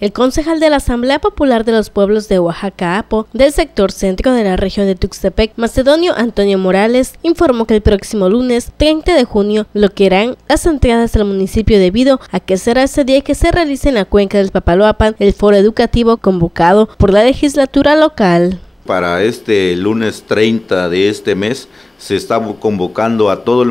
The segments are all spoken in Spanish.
El concejal de la Asamblea Popular de los Pueblos de Oaxaca, APO, del sector centro de la región de Tuxtepec, Macedonio Antonio Morales, informó que el próximo lunes 30 de junio bloquearán las entradas al municipio debido a que será ese día que se realice en la cuenca del Papaloapan el foro educativo convocado por la legislatura local. Para este lunes 30 de este mes se está convocando a todo el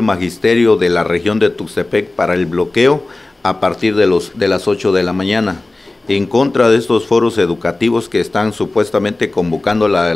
magisterio de la región de Tuxtepec para el bloqueo a partir de, los, de las 8 de la mañana en contra de estos foros educativos que están supuestamente convocando la,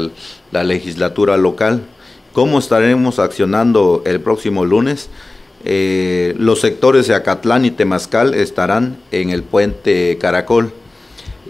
legislatura local. ¿Cómo estaremos accionando el próximo lunes? Eh, los sectores de Acatlán y Temazcal estarán en el puente Caracol.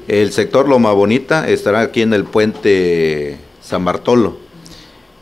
El sector Loma Bonita estará aquí en el puente San Bartolo.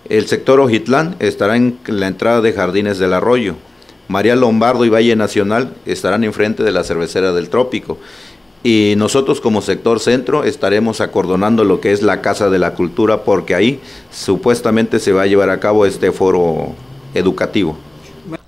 El sector Ojitlán estará en la entrada de Jardines del Arroyo. María Lombardo y Valle Nacional estarán enfrente de la cervecera del Trópico y nosotros como sector centro estaremos acordonando lo que es la Casa de la Cultura porque ahí supuestamente se va a llevar a cabo este foro educativo.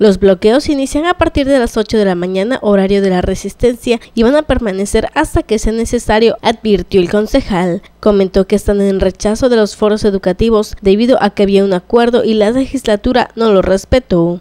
Los bloqueos inician a partir de las 8 de la mañana, horario de la resistencia, y van a permanecer hasta que sea necesario, advirtió el concejal. Comentó que están en rechazo de los foros educativos debido a que había un acuerdo y la legislatura no lo respetó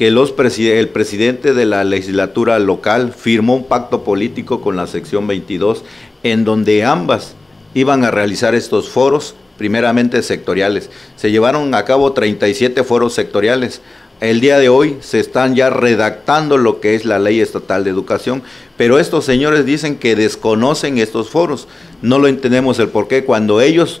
que el presidente de la legislatura local firmó un pacto político con la sección 22 en donde ambas iban a realizar estos foros, primeramente sectoriales. Se llevaron a cabo 37 foros sectoriales. El día de hoy se están ya redactando lo que es la ley estatal de educación, pero estos señores dicen que desconocen estos foros. No lo entendemos el por qué. Cuando ellos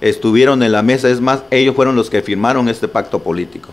estuvieron en la mesa, es más, ellos fueron los que firmaron este pacto político.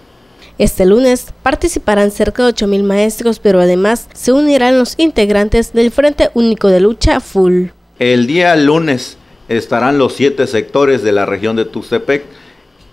Este lunes participarán cerca de 8.000 maestros, pero además se unirán los integrantes del Frente Único de Lucha Full. El día lunes estarán los siete sectores de la región de Tuxtepec.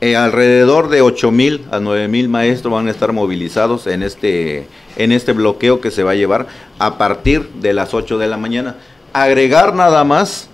Eh, alrededor de 8.000 a 9.000 maestros van a estar movilizados en este, en este bloqueo que se va a llevar a partir de las 8 de la mañana. Agregar nada más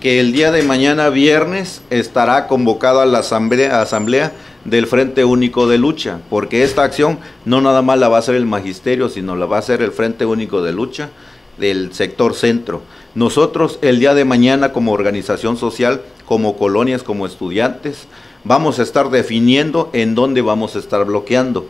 que el día de mañana viernes estará convocada la asamblea, asamblea del Frente Único de Lucha, porque esta acción no nada más la va a hacer el magisterio, sino la va a hacer el Frente Único de Lucha del sector centro. Nosotros el día de mañana como organización social, como colonias, como estudiantes, vamos a estar definiendo en dónde vamos a estar bloqueando.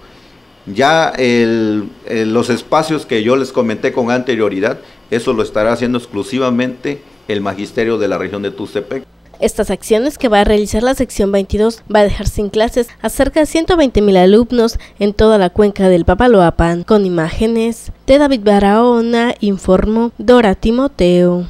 Ya los espacios que yo les comenté con anterioridad, eso lo estará haciendo exclusivamente el magisterio de la región de Tustepec. Estas acciones que va a realizar la sección 22 va a dejar sin clases a cerca de 120 mil alumnos en toda la cuenca del Papaloapan. Con imágenes de David Barahona, informó Dora Timoteo.